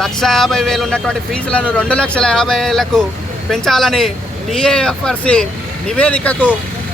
లక్ష యాభై వేలు ఉన్నటువంటి ఫీజులను రెండు లక్షల యాభై వేలకు పెంచాలని టీఏఎఫ్ఆర్సి నివేదికకు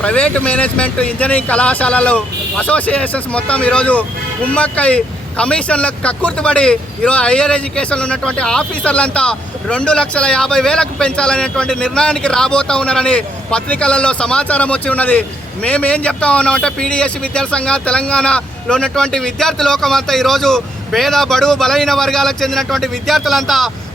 ప్రైవేటు మేనేజ్మెంట్ ఇంజనీరింగ్ కళాశాలలు అసోసియేషన్స్ మొత్తం ఈరోజు కుమ్మక్కై కమిషన్లకు కక్కుర్తిపడి ఈరోజు హయ్యర్ ఎడ్యుకేషన్లో ఉన్నటువంటి ఆఫీసర్లంతా రెండు లక్షల యాభై వేలకు పెంచాలనేటువంటి నిర్ణయానికి రాబోతా ఉన్నారని పత్రికలలో సమాచారం వచ్చి ఉన్నది. మేమేం చెప్తా ఉన్నాం పీడిఎస్సి విద్యార్థి సంఘ తెలంగాణలో ఉన్నటువంటి విద్యార్థి లోకం అంతా ఈరోజు పేద బడుగు బలహీన వర్గాలకు చెందినటువంటి విద్యార్థులంతా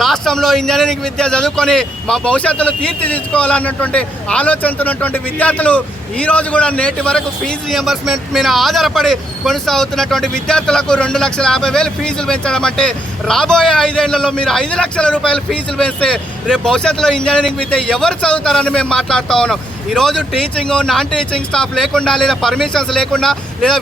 రాష్ట్రంలో ఇంజనీరింగ్ విద్య చదువుకొని మా భవిష్యత్తులో తీర్చిదిద్దుకోవాలన్నటువంటి ఆలోచనతో ఉన్నటువంటి విద్యార్థులు ఈరోజు కూడా నేటి వరకు ఫీజు రియంబర్స్మెంట్ మీద ఆధారపడి కొనసాగుతున్నటువంటి విద్యార్థులకు రెండు లక్షల యాభై వేలు ఫీజులు పెంచడం అంటే రాబోయే ఐదేళ్ళలో మీరు ఐదు లక్షల రూపాయలు ఫీజులు పెంచితే రేపు భవిష్యత్తులో ఇంజనీరింగ్ విద్య ఎవరు చదువుతారని మేము మాట్లాడుతూ ఉన్నాం. ఈరోజు టీచింగ్ నాన్ టీచింగ్ స్టాఫ్ లేకుండా లేదా పర్మిషన్స్ లేకుండా లేదా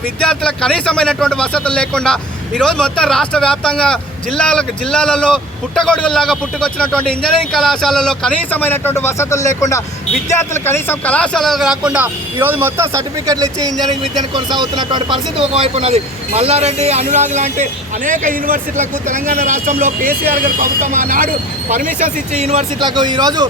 విద్యార్థులకు కనీసమైనటువంటి వసతులు లేకుండా ఈరోజు మొత్తం రాష్ట్ర వ్యాప్తంగా జిల్లాలకు జిల్లాలలో పుట్టగొడుగుల్లాగా పుట్టుకొచ్చినటువంటి ఇంజనీరింగ్ కళాశాలలో కనీసమైనటువంటి వసతులు లేకుండా విద్యార్థులు కనీసం కళాశాలలు రాకుండా ఈరోజు మొత్తం సర్టిఫికెట్లు ఇచ్చి ఇంజనీరింగ్ విద్యను కొనసాగుతున్నటువంటి పరిస్థితి ఒకవైపు ఉన్నది. మల్లారెడ్డి అనురాగ్ లాంటి అనేక యూనివర్సిటీలకు తెలంగాణ రాష్ట్రంలో కేసీఆర్ గారి ప్రభుత్వం ఆనాడు పర్మిషన్స్ ఇచ్చి యూనివర్సిటీలకు ఈరోజు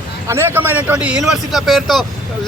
అనేకమైనటువంటి యూనివర్సిటీల పేరుతో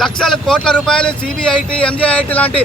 లక్షల కోట్ల రూపాయలు సిబిఐటి ఎంజేఐటి లాంటి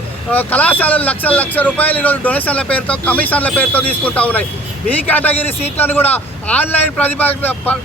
కళాశాలలు లక్షల లక్ష రూపాయలు ఈరోజు డొనేషన్ల పేరుతో కమిషన్ల పేరుతో తీసుకుంటా ఉన్నాయి. బి కేటగిరీ సీట్లను కూడా ఆన్లైన్ ప్రతిపా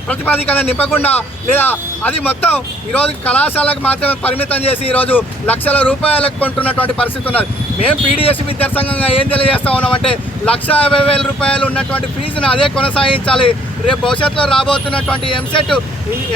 ప్రతిపాదికన నింపకుండా లేదా అది మొత్తం ఈరోజు కళాశాలకు మాత్రమే పరిమితం చేసి ఈరోజు లక్షల రూపాయలకు కొంటున్నటువంటి పరిస్థితి ఉన్నది. మేము పీడిఎస్ విద్యాసంఘంగా ఏం తెలియజేస్తా ఉన్నామంటే లక్ష యాభై వేల రూపాయలు ఉన్నటువంటి ఫీజును అదే కొనసాగించాలి. రేపు భవిష్యత్తులో రాబోతున్నటువంటి ఎంసెట్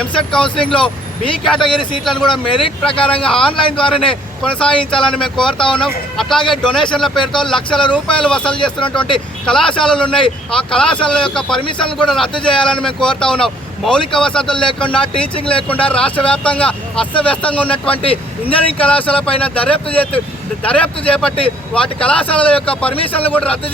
ఎంసెట్ కౌన్సిలింగ్లో బి కేటగిరీ సీట్లను కూడా మెరిట్ ప్రకారంగా ఆన్లైన్ ద్వారానే కొనసాగించాలని మేము కోరుతా ఉన్నాం. అట్లాగే డొనేషన్ల పేరుతో లక్షల రూపాయలు వసూలు చేస్తున్నటువంటి కళాశాలలు ఉన్నాయి. ఆ కళాశాలల యొక్క పర్మిషన్లు కూడా రద్దు చేయాలని మేము కోరుతా ఉన్నాం. మౌలిక వసతులు లేకుండా టీచింగ్ లేకుండా రాష్ట్ర వ్యాప్తంగా అస్తవ్యస్తంగా ఉన్నటువంటి ఇంజనీరింగ్ కళాశాల పైన దర్యాప్తు చేసి దర్యాప్తు చేపట్టి వాటి కళాశాలల యొక్క పర్మిషన్లు కూడా రద్దు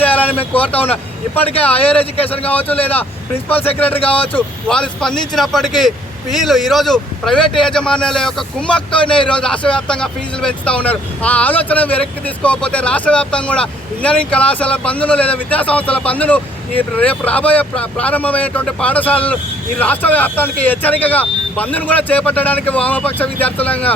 చేయాలని మేము కోరుతా ఉన్నాం. ఇప్పటికే హైయర్ ఎడ్యుకేషన్ కావచ్చు లేదా ప్రిన్సిపల్ సెక్రటరీ కావచ్చు వాళ్ళు స్పందించినప్పటికీ వీళ్ళు ఈరోజు ప్రైవేట్ యాజమాన్యాల యొక్క కుమ్మక్కనే ఈరోజు రాష్ట్ర వ్యాప్తంగా ఫీజులు పెంచుతూ ఉన్నారు. ఆ ఆలోచన వెనక్కి తీసుకోకపోతే రాష్ట్ర వ్యాప్తంగా కూడా ఇంజనీరింగ్ కళాశాల బంధును లేదా విద్యా సంస్థల బంధును ఈ రేపు రాబోయే ప్ర- ప్రారంభమైనటువంటి పాఠశాలలు ఈ రాష్ట్ర వ్యాప్తానికి హెచ్చరికగా బంధును కూడా చేపట్టడానికి వామపక్ష విద్యార్థులంగా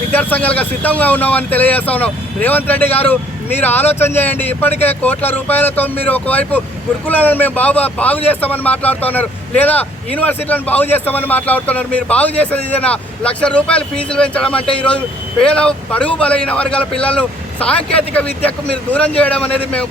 విద్యార్థి సంఘాలుగా సిద్ధంగా ఉన్నామని తెలియజేస్తా ఉన్నాం. రేవంత్ రెడ్డి గారు మీరు ఆలోచన చేయండి. ఇప్పటికే కోట్ల రూపాయలతో మీరు ఒకవైపు గురుకులాలను మేము బాగు బాగు చేస్తామని మాట్లాడుతున్నారు. లేదా యూనివర్సిటీలను బాగు చేస్తామని మాట్లాడుతున్నారు. మీరు బాగు చేసేది ఏదైనా లక్ష రూపాయలు ఫీజులు పెంచడం అంటే ఈరోజు పేద బడుగు బలైన వర్గాల పిల్లలను సాంకేతిక విద్యకు మీరు దూరం చేయడం అనేది మేము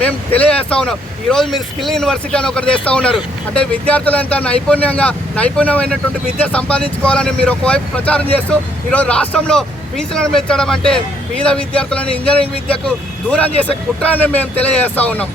మేము తెలియజేస్తూ ఉన్నాం. ఈరోజు మీరు స్కిల్ యూనివర్సిటీ అని ఒకటి చేస్తూ ఉన్నారు. అంటే విద్యార్థులంతా నైపుణ్యంగా నైపుణ్యమైనటువంటి విద్య సంపాదించుకోవాలని మీరు ఒకవైపు ప్రచారం చేస్తూ ఈరోజు రాష్ట్రంలో ఫీజులను పెంచడం అంటే పేద విద్యార్థులను ఇంజనీరింగ్ విద్యకు దూరం చేసే కుట్రాన్ని మేము తెలియజేస్తా ఉన్నాం.